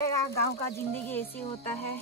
गाँव का ज़िंदगी ऐसी होता है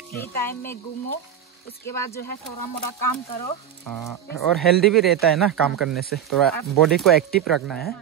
फ्री टाइम में घूमो उसके बाद जो है थोड़ा मोड़ा काम करो। हाँ, और हेल्दी भी रहता है ना काम करने से। थोड़ा बॉडी को एक्टिव रखना है।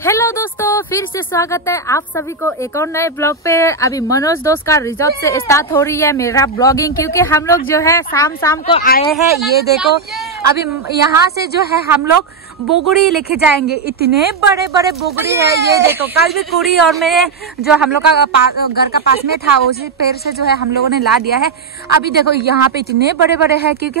हेलो दोस्तों फिर से स्वागत है आप सभी को एक और नए ब्लॉग पे। अभी मनोज दोस्त का रिजॉर्ट से स्टार्ट हो रही है मेरा ब्लॉगिंग क्योंकि हम लोग जो है शाम शाम को आए हैं। ये देखो अभी यहाँ से जो है हम लोग बोगड़ी लेके जाएँगे। इतने बड़े बड़े बोगड़ी है। ये देखो कल भी कुड़ी और मेरे जो हम लोग का घर का पास में था उसी पेड़ से जो है हम लोगों ने ला दिया है। अभी देखो यहाँ पे इतने बड़े बड़े है क्योंकि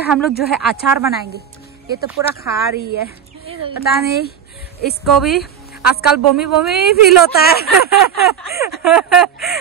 हम लोग जो है अचार बनाएँगे। ये तो पूरा खा रही है। पता नहीं इसको भी आजकल बोमी बोमी फील होता है।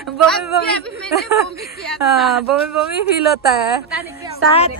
बोमी बोमी बोमी बोमी फील होता है। शायद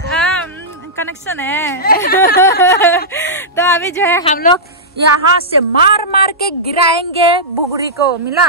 कनेक्शन है। तो अभी जो है हम लोग यहाँ से मार मार के गिराएँगे बुगड़ी को। मिला?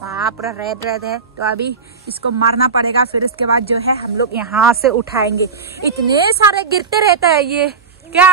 वहाँ पूरा रेड रेड है। तो अभी इसको मारना पड़ेगा, फिर इसके बाद जो है हम लोग यहाँ से उठाएँगे। इतने सारे गिरते रहते हैं ये। क्या?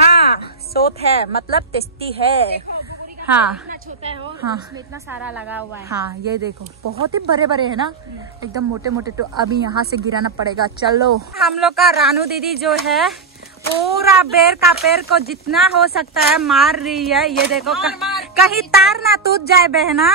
हाँ सोत है मतलब टेस्टी है। हाँ। छोटा है हाँ। उसमें इतना सारा लगा हुआ है। हाँ ये देखो बहुत ही बड़े बड़े है ना। एकदम मोटे मोटे तो अभी यहाँ से गिराना पड़ेगा। चलो। हम लोग का रानू दीदी जो है पूरा बेर का पेड़ को जितना हो सकता है मार रही है। ये देखो क- कहीं तार ना टूट जाए बहना।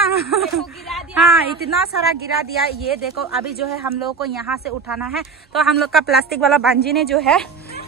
हाँ इतना सारा गिरा दिया। ये देखो अभी जो है हम लोगों को यहाँ से उठाना है। तो हम लोग का प्लास्टिक वाला बांजी ने जो है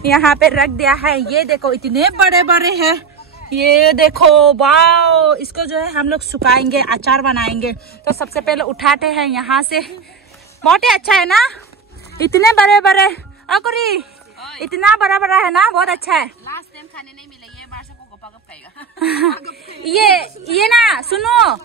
यहाँ पे रख दिया है। ये देखो इतने बड़े बड़े हैं। ये देखो वाओ इसको जो है हम लोग सुखाएँगे अचार बनाएँगे। तो सबसे पहले उठाते हैं यहाँ से। बहुत ही अच्छा है ना? इतने बड़े बड़े अकुरी इतना बड़ा बड़ा है ना? बहुत अच्छा है। लास्ट टाइम खाने नहीं मिला ये बार सबको गपा गप खाएगा। ये ये ना सुनो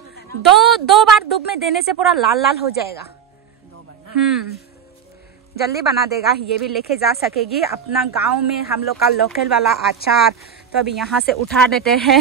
दो दो बार धूप में देने से पूरा लाल लाल हो जाएगा। हम्म। जल्दी बना देगा ये भी लेके जा सकेगी। अपना गाँव में हम लोग का लोकल वाला अचार तो अभी यहाँ से उठा देते हैं।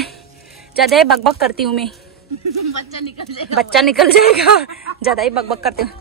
ज़्यादा ही बकबक करती हूँ मैं। बच्चा निकल जाएगा। बच्चा निकल जाएगा। ज़्यादा ही बकबक करती हूँ।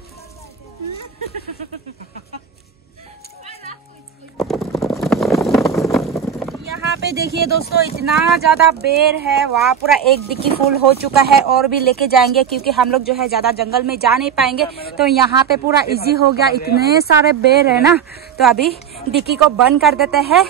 यहाँ पे देखिए दोस्तों, इतना ज़्यादा बेर है, वहाँ पूरा एक डिक्की फुल हो चुका है और भी लेके जाएँगे क्योंकि हम लोग जो है ज़्यादा जंगल में जा नहीं पाएँगे। तो यहाँ पे पूरा इजी हो गया, इतने सारे बेर है ना। तो अभी डिक्की को बंद कर देते है,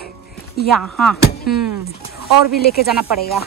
यहाँ हम्म और भी लेके जाना पड़ेगा।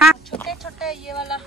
हाँ। छोटे छोटे ये वाला।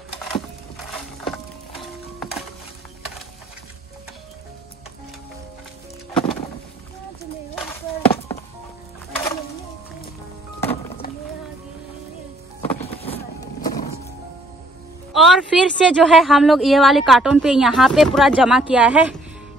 और फिर से जो है हम लोग ये वाले कार्टून पे यहाँ पे पूरा जमा किया है।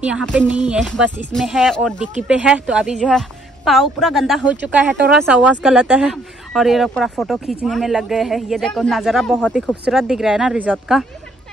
यहाँ पे नहीं है, बस इसमें है और डिक्की पे है। तो अभी जो है पाव पूरा गंदा हो चुका है, थोड़ा सा आवाज़ गलत है और ये लोग पूरा फ़ोटो खींचने में लग गए हैं। ये देखो, नज़ारा बहुत ही खूबसूरत दिख रहा है ना रिजॉर्ट का।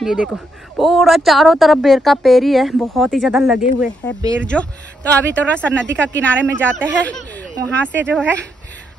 ये देखो, पूरा चारों तरफ़ बेर का पेड़ ही है, बहुत ही ज़्यादा लगे हुए हैं बेर जो। तो अभी थोड़ा सा नदी का किनारे में जाते हैं। वहाँ से जो है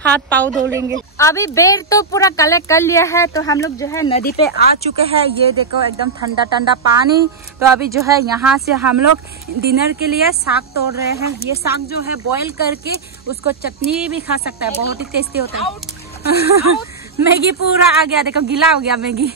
हाथ पाव धो लेंगे। अभी बेर तो पूरा कलेक्ट कर लिया है तो हम लोग जो है नदी पे आ चुके हैं। ये देखो एकदम ठंडा ठंडा पानी। तो अभी जो है यहाँ से हम लोग डिनर के लिए साग तोड़ रहे हैं। ये साग जो है बॉईल करके उसको चटनी भी खा सकता है। बहुत ही टेस्टी होता है। मैगी पूरा आ गया। देखो गीला हो गया मैगी।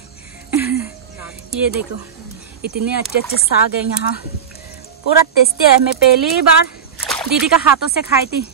ये देखो इतने अच्छे अच्छे साग है यहाँ। पूरा टेस्टी है। मैं पहली बार दीदी का हाथों से खाई थी।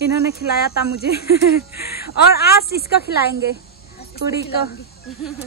इन्होंने खिलाया था मुझे। और आज इसको खिलाएँगे। पूरी को।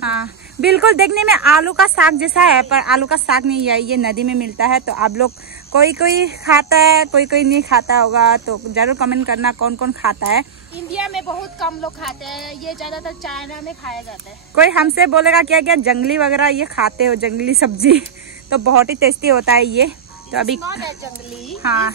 हाँ। बिल्कुल देखने में आलू का साग जैसा है पर आलू का साग नहीं है। ये नदी में मिलता है तो आप लोग कोई कोई खाता है कोई कोई नहीं खाता होगा तो ज़रूर कमेंट करना कौन कौन खाता है। इंडिया में बहुत कम लोग खाते हैं। ये ज़्यादातर चाइना में खाया जाता है। कोई हमसे बोलेगा क्या क्या जंगली वगैरह ये खाते हो जंगली सब्ज़ी? तो बहुत ही टेस्टी होता है ये। तो अभी जंगली हाँ।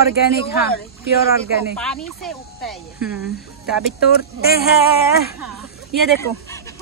ऑर्गेनिक हाँ, प्योर ऑर्गेनिक पानी से उगता है ये। हम्म, तो अभी तोड़ते हैं। ये देखो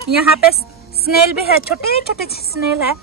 यहाँ पे स्नेल भी है छोटे छोटे स्नेल है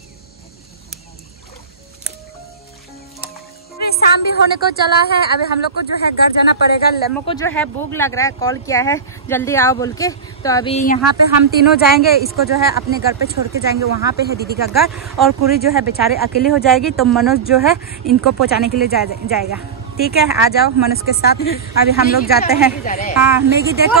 शाम भी होने को चला है। अभी हम लोग को जो है घर जाना पड़ेगा। लेमो को जो है भूख लग रहा है। कॉल किया है। जल्दी आओ बोल के। तो अभी यहाँ पे हम तीनों जाएँगे। इसको जो है अपने घर पे छोड़ के जाएँगे। वहाँ पे है दीदी का घर। और कुरी जो है बेचारे अकेले हो जाएगी। तो मनोज जो है इनको पहुँचाने के लिए जा, जाएगा। ठीक है? आ जाओ मनोज के साथ। अभी हम लोग जाते हैं। हाँ मैगी देखो।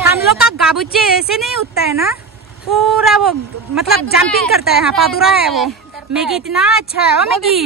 हम लोग का गाबुच्चे ऐसे नहीं उठता है ना? पूरा वो मतलब जंपिंग करता है। हाँ पादुरा है वो। मैगी इतना अच्छा है ओ मैगी।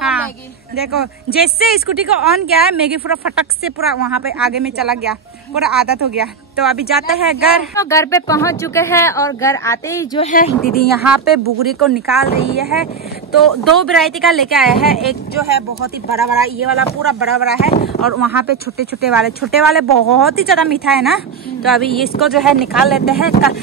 हाँ देखो जैसे स्कूटी को ऑन किया है मैगी पूरा फटक से पूरा वहाँ पे आगे में चला गया पूरा आदत हो गया। तो अभी जाते हैं घर। तो घर पे पहुँच चुके हैं और घर आते ही जो है दीदी यहाँ पे बुगरी को निकाल रही है। तो दो वैरायटी का लेके आया है। एक जो है बहुत ही बड़ा बड़ा ये वाला पूरा बड़ा बड़ा है और वहाँ पे छोटे छोटे वाले। छोटे वाले बहुत ही ज़्यादा मीठा है ना? तो अभी इसको जो है निकाल लेते हैं। कल,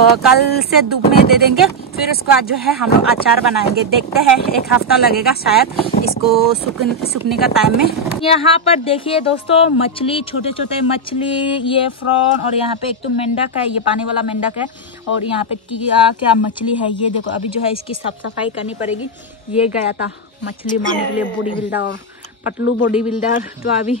कल से धूप में दे देंगे। फिर उसके बाद जो है हम लोग अचार बनाएँगे। देखते हैं, एक हफ़्ता लगेगा शायद इसको सूखने का टाइम में। यहाँ पर देखिए दोस्तों, मछली छोटे छोटे मछली, ये फ्रॉन और यहाँ पे एक तो मेंढक है, ये पानी वाला मेंढक है और यहाँ पे क्या क्या मछली है ये देखो। अभी जो है इसकी साफ़ सफ़ाई करनी पड़ेगी। ये गया था मछली मारने के लिए बॉडी बिल्डर और पटलू बॉडी बिल्डर तो अभी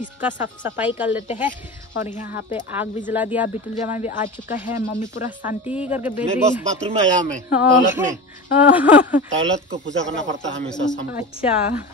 इसका साफ़ सफ़ाई कर लेते हैं। और यहाँ पे आग भी जला दिया बिटुल जमा भी आ चुका है। मम्मी पूरा शांति करके बैठ रही है। बाथरूम में आया मैं टॉयलेट में। टॉयलेट को पूजा करना पड़ता है हमेशा अच्छा।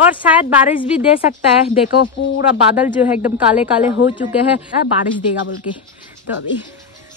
और शायद बारिश भी दे सकता है। देखो पूरा बादल जो है एकदम काले काले हो चुके हैं। बारिश देगा बोल के। तो अभी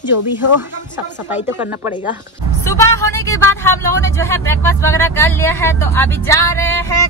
जो भी हो साफ़ सफ़ाई तो करना पड़ेगा। सुबह होने के बाद हम लोगों ने जो है ब्रेकफास्ट वगैरह कर लिया है तो अभी जा रहे हैं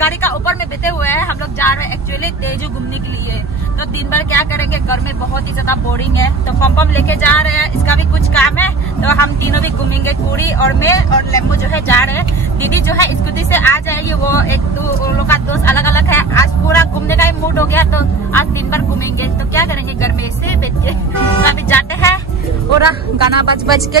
गाड़ी का ऊपर में बैठे हुए हैं। हम लोग जा रहे हैं एक्चुअली तेजू घूमने के लिए। तो दिन भर क्या करेंगे, घर में बहुत ही ज़्यादा बोरिंग है। तो पम पम लेके जा रहे हैं, इसका भी कुछ काम है। तो हम तीनों भी घूमेंगे कुड़ी और मैं और लेम्बू जो है जा रहे हैं। दीदी जो है स्कूटी से आ जाएगी, वो एक दो लोग का दोस्त अलग अलग है। आज पूरा घूमने का ही मूड हो गया तो आज दिन भर घूमेंगे। तो क्या करेंगे, घर में ऐसे बैठ के। तो अभी जाते हैं। पूरा गाना बज बज के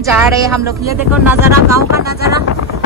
जा रहे हैं हम लोग। ये देखो नज़ारा, गाँव का नज़ारा।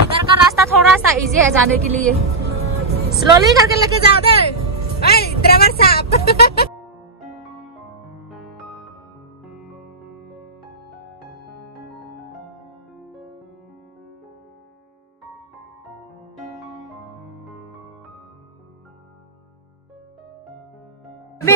इधर का रास्ता थोड़ा सा इजी है जाने के लिए। स्लोली करके लेके जा दे।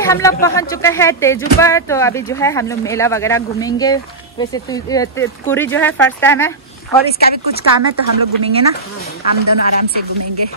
हम लोग पहुँच चुके हैं पर तो अभी जो है हम लोग मेला वगैरह घूमेंगे। वैसे कुरी जो है फ़र्स्ट टाइम है, और इसका भी कुछ काम है तो हम लोग घूमेंगे ना। हम दोनों आराम से घूमेंगे।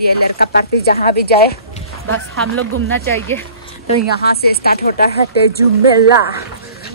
ये लड़का पार्टी जहाँ भी जाए, बस हम लोग घूमना चाहिए। तो यहाँ से स्टार्ट होता है तेजू मेला।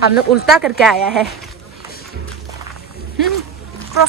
हम लोग उल्टा करके आया है।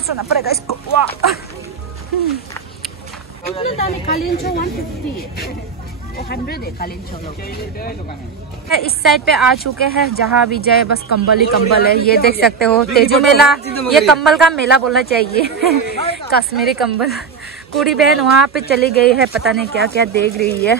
होना पड़ेगा इसको। वाह। इस साइड पे आ चुके हैं जहाँ भी जाए बस कंबल ही कंबल है ये देख सकते हो तेजू मेला ये कंबल का मेला बोलना चाहिए कश्मीरी कंबल। कुड़ी बहन वहाँ पे चली गई है पता नहीं क्या क्या देख रही है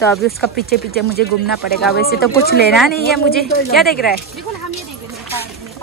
तो अभी उसका पीछे पीछे मुझे घूमना पड़ेगा वैसे तो कुछ लेना नहीं है मुझे। क्या देख रहा है?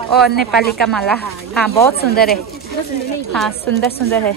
और नेपाली का माला। हाँ बहुत सुंदर है। हाँ सुंदर सुंदर है।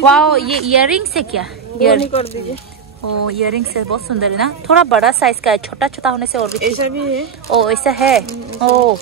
वाह ये इयर है क्या? इयर ओ इयर से बहुत सुंदर है ना? थोड़ा बड़ा साइज़ का है छोटा छोटा होने से और भी ऐसा भी है? ओ ऐसा है? ओ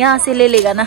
यहाँ से ले लेगा ना?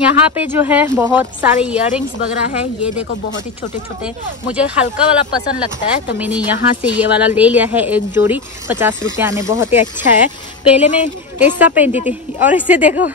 यहाँ पे जो है बहुत सारे इयर रिंग्स वगैरह है। ये देखो बहुत ही छोटे छोटे मुझे हल्का वाला पसंद लगता है तो मैंने यहाँ से ये वाला ले लिया है एक जोड़ी। पचास रुपया में बहुत ही अच्छा है। पहले मैं ऐसा पहनती थी? और इसे देखो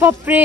पपरे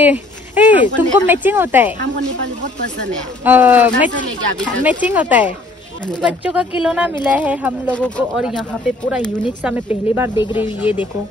ए तुमको मैचिंग होता है? हमको नेपाली बहुत पसंद है। मैचिंग होता है? बच्चों का खिलौना मिला है हम लोगों को और यहाँ पे पूरा यूनिक सा मैं पहली बार देख रही हूँ ये देखो।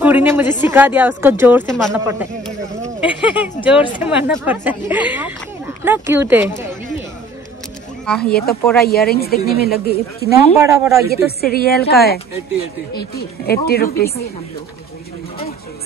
कुड़ी ने मुझे सिखा दिया उसको ज़ोर से मारना पड़ता है। ज़ोर से मारना पड़ता है। इतना क्यूट है। हाँ ये तो पूरा इयर देखने में लगी इतना बड़ा बड़ा ये तो सीरियल का है। एट्टी रुपीज़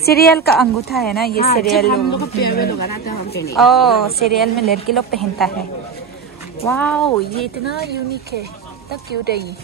सीरियल का अंगूठा है ना ये सीरियल ओ सीरियल में लड़की लोग पहनता है। वाओ ये इतना यूनिक है इतना क्यूट है ये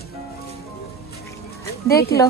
देख लो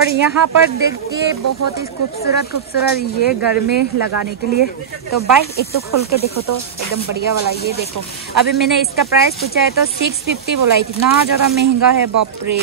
और यहाँ पर देखिए बहुत ही खूबसूरत खूबसूरत ये घर में लगाने के लिए। तो बाई एक तो खोल के देखो तो एकदम बढ़िया वाला ये देखो। अभी मैंने इसका प्राइस पूछा है तो सिक्स फिफ्टी बोला इतना ज़्यादा महँगा है बापरे।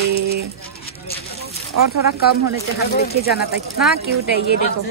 और थोड़ा कम होने से हम लेके जाना था। इतना क्यूट है ये देखो।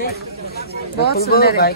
बहुत सुंदर है।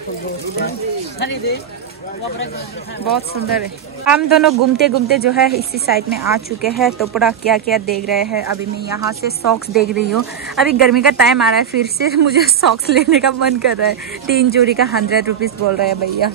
बहुत सुंदर है। हम दोनों घूमते घूमते जो है इसी साइड में आ चुके हैं तो पूरा क्या क्या देख रहे हैं? अभी मैं यहाँ से सॉक्स देख रही हूँ। अभी गर्मी का टाइम आ रहा है, फिर से मुझे सॉक्स लेने का मन कर रहा है। तीन जोड़ी का हंड्रेड रुपीज़ बोल रहे हैं भैया।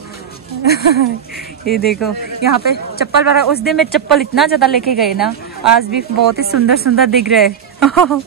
ये देखो, यहाँ पे चप्पल वाला, उस दिन में चप्पल इतना ज़्यादा लेके गए ना, आज भी बहुत ही सुंदर सुंदर दिख रहे हैं।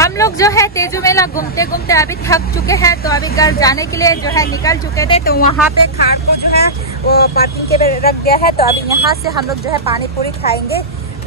हम लोग जो है तेजू मेला घूमते घूमते अभी थक चुके हैं तो अभी घर जाने के लिए जो है निकल चुके थे तो वहाँ पे खाट को जो है वो पार्किंग के रख दिया है तो अभी यहाँ से हम लोग जो है पानी पूरी खाएँगे।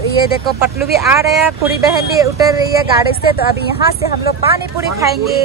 ये देखो पटलू भी आ रहे हैं कुड़ी बहन भी उतर रही है गाड़ी से तो अभी यहाँ से हम लोग पानी पूरी खाएँगे।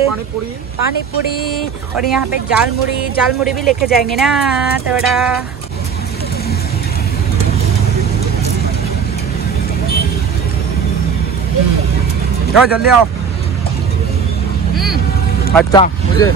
पानी पूरी। और यहाँ पे जाल मुड़ी जाल मुड़ी भी लेके जाएँगे ना थोड़ा। जाओ जल्दी आओ। अच्छा। मुझे।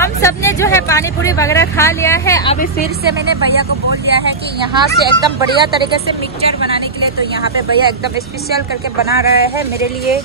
हम सबने जो है पानी पूरी वगैरह खा लिया है। अभी फिर से मैंने भैया को बोल दिया है कि यहाँ से एकदम बढ़िया तरीके से मिक्सचर बनाने के लिए तो यहाँ पे भैया एकदम स्पेशल करके बना रहे हैं मेरे लिए।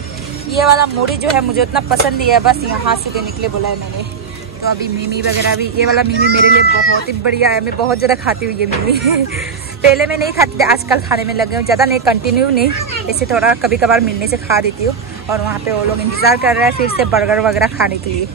ये वाला मूढ़ी जो है मुझे उतना पसंद नहीं है बस यहाँ से देने के लिए बोला है मैंने। तो अभी मीमी वगैरह भी, ये वाला मीमी मेरे लिए बहुत ही बढ़िया है। मैं बहुत ज़्यादा खाती हूँ ये मीमी पहले मैं नहीं खाती थी, आजकल खाने में लगे हूँ। ज़्यादा नहीं कंटिन्यू नहीं। ऐसे थोड़ा कभी कभार मिलने से खा देती हूँ। और वहाँ पे वो लोग इंतज़ार कर रहे हैं फिर से बर्गर वगैरह खाने के लिए।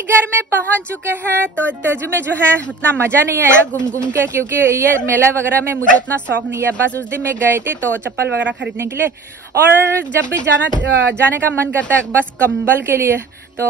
घर में पहुँच चुके हैं तो तेजू में जो है, उतना मज़ा नहीं आया घूम घूम के, क्योंकि ये मेला वगैरह में मुझे उतना शौक नहीं है। बस उस दिन में गए थे तो चप्पल वगैरह खरीदने के लिए। और जब भी जाना जाने का मन करता है, बस कंबल के लिए। तो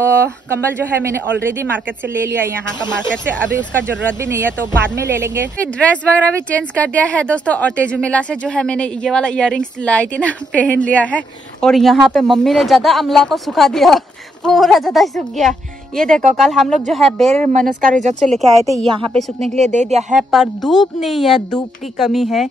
कंबल जो है मैंने ऑलरेडी मार्केट से ले लिया यहाँ का मार्केट से। अभी उसका ज़रूरत भी नहीं है तो बाद में ले लेंगे। ड्रेस वगैरह भी चेंज कर दिया है दोस्तों, और तेजू मेला से जो है मैंने ये वाला इयर लाई थी ना, पहन लिया है। और यहाँ पे मम्मी ने ज़्यादा अमला को सुखा दिया, पूरा ज़्यादा सूख गया। ये देखो, कल हम लोग जो है बेर मनस का रिज़र्व से लेके आए थे, यहाँ पे सूखने के लिए दे दिया है, पर धूप नहीं है, धूप की कमी है।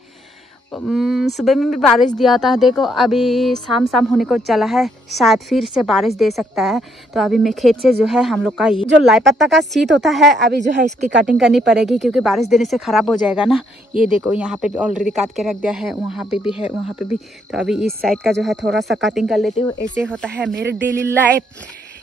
सुबह में भी बारिश दिया था। देखो, अभी शाम शाम होने को चला है। शायद फिर से बारिश दे सकता है। तो अभी मैं खेत से जो है हम लोग का ये जो लाई पत्ता का सीट होता है, अभी जो है इसकी कटिंग करनी पड़ेगी क्योंकि बारिश देने से खराब हो जाएगा ना। ये देखो, यहाँ पे भी ऑलरेडी काट के रख दिया है, वहाँ पे भी है, वहाँ पे भी। तो अभी इस साइड का जो है थोड़ा सा कटिंग कर लेती हूँ। ऐसे होता है मेरे डेली लाइफ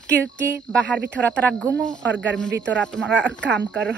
क्योंकि बाहर भी थोड़ा थोड़ा घूमो और घर में भी थोड़ा तुम्हारा काम करो।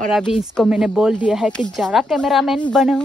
और अभी इसको मैंने बोल दिया है कि जरा कैमरामैन बनो।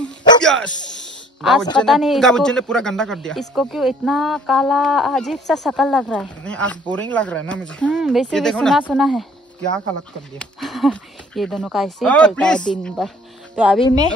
आज पता नहीं इसको, ने पूरा गंदा कर दिया। इसको क्यों इतना काला अजीब सा शकल लग रहा है? नहीं आज बोरिंग लग रहा है ना मुझे। हम्म वैसे भी सुना सुना है। क्या गलत कर दिया। ये दोनों का ऐसे चलता है दिन भर। तो अभी मैं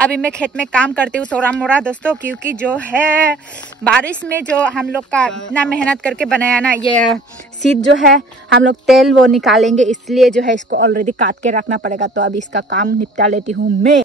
अभी मैं खेत में काम करती हूँ थोड़ा मोड़ा दोस्तों क्योंकि जो है बारिश में जो हम लोग का इतना मेहनत करके बनाया ना ये सीट जो है हम लोग तेल वो निकालेंगे इसलिए जो है इसको ऑलरेडी काट के रखना पड़ेगा। तो अभी इसका काम निपटा लेती हूँ मैं।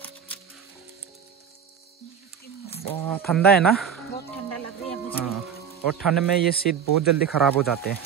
ठंडा है ना? बहुत ठंडा लग रही है मुझे। हाँ और ठंड में ये सीट बहुत जल्दी खराब हो जाते हैं।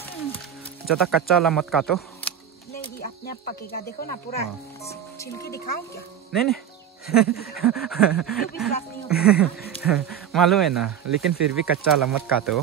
ज़्यादा कच्चा वाला मत काटो। नहीं अपने आप पकेगा। देखो ना पूरा। छिलकी दिखाऊँ क्या? नहीं नहीं। मालूम है ना लेकिन फिर भी कच्चा वाला मत काटो।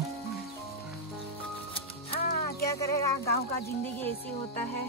हाँ क्या करेगा? गाँव का ज़िंदगी ऐसी होता है।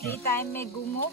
फ्री टाइम में घूमो।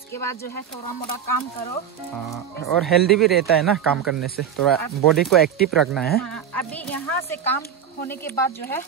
उसके बाद जो है थोड़ा मोड़ा काम करो। हाँ और हेल्दी भी रहता है ना काम करने से। थोड़ा बॉडी को एक्टिव रखना है। हाँ, अभी यहाँ से काम होने के बाद जो है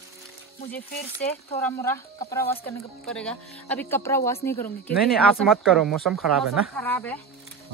मुझे फिर से थोड़ा मोड़ा कपड़ा वॉश करने को पड़ेगा। अभी कपड़ा वॉश नहीं करूँगी नहीं नहीं आप मत करो मौसम खराब है ना। खराब है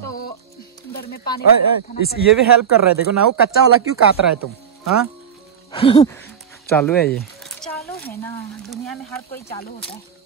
तो घर में पानी इस ये भी हेल्प कर रहे हैं। देखो ना वो कच्चा वाला क्यों काट रहा है तुम? हाँ? चालू है ये। चालू है ना दुनिया में हर कोई चालू होता है।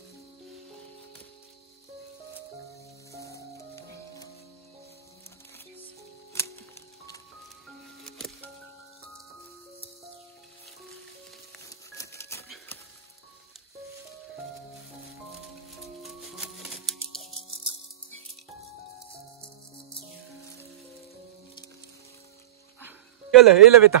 चलो ये ले बेटा।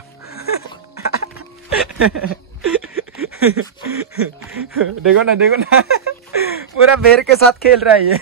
देखो ना देखो ना। पूरा बेर के साथ खेल रहा है ये।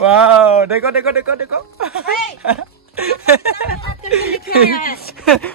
वाह देखो देखो देखो देखो।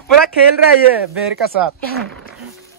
पूरा खेल रहा है ये बेर का साथ।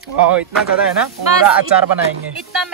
वाह इतना ज़्यादा है ना पूरा अचार बनाएँगे। इतना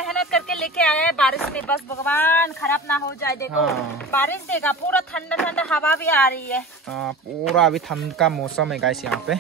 लेके आया है बारिश में। बस भगवान खराब ना हो जाए। देखो हाँ। बारिश देगा पूरा ठंडा ठंडा हवा भी आ रही है। हाँ, पूरा अभी ठंड का मौसम है गाइस यहाँ पे।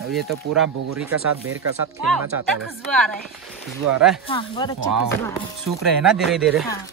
अब ये तो पूरा बोगरी का साथ बेर का साथ खेलना चाहता है। खुशबू आ रहा है। खुशबू आ रहा है? हाँ बहुत अच्छा है। सूख रहे हैं ना धीरे धीरे। हाँ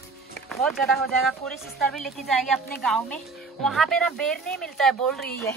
बहुत ज़्यादा हो जाएगा। पूरी सिस्टर भी लेके जाएँगे अपने गाँव में। वहाँ पे ना बेर नहीं मिलता है बोल रही है।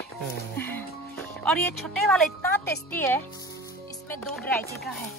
और ये छोटे वाला इतना टेस्टी है इसमें दो वैरायटी का है।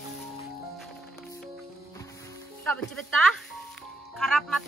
सब बच्चे बेटा खराब मत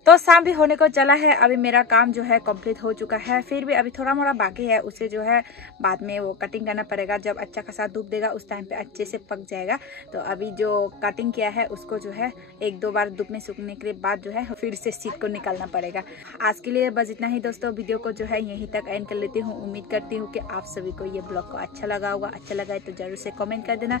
तो शाम भी होने को चला है। अभी मेरा काम जो है कंप्लीट हो चुका है। फिर भी अभी थोड़ा मोड़ा बाकी है। उसे जो है बाद में वो कटिंग करना पड़ेगा। जब अच्छा खासा धूप देगा, उस टाइम पे अच्छे से पक जाएगा। तो अभी जो कटिंग किया है, उसको जो है एक दो बार धूप में सूखने के बाद जो है फिर से सीट को निकालना पड़ेगा। आज के लिए बस इतना ही दोस्तों। वीडियो को जो है यहीं तक एंड कर लेती हूँ। उम्मीद करती हूँ कि आप सभी को ये ब्लॉग को अच्छा लगा होगा। अच्छा लगा है तो ज़रूर से कमेंट कर देना।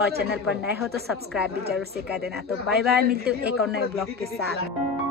और चैनल पर नए हो तो सब्सक्राइब भी ज़रूर से कर देना। तो बाय बाय मिलते हो एक और नए ब्लॉग के साथ।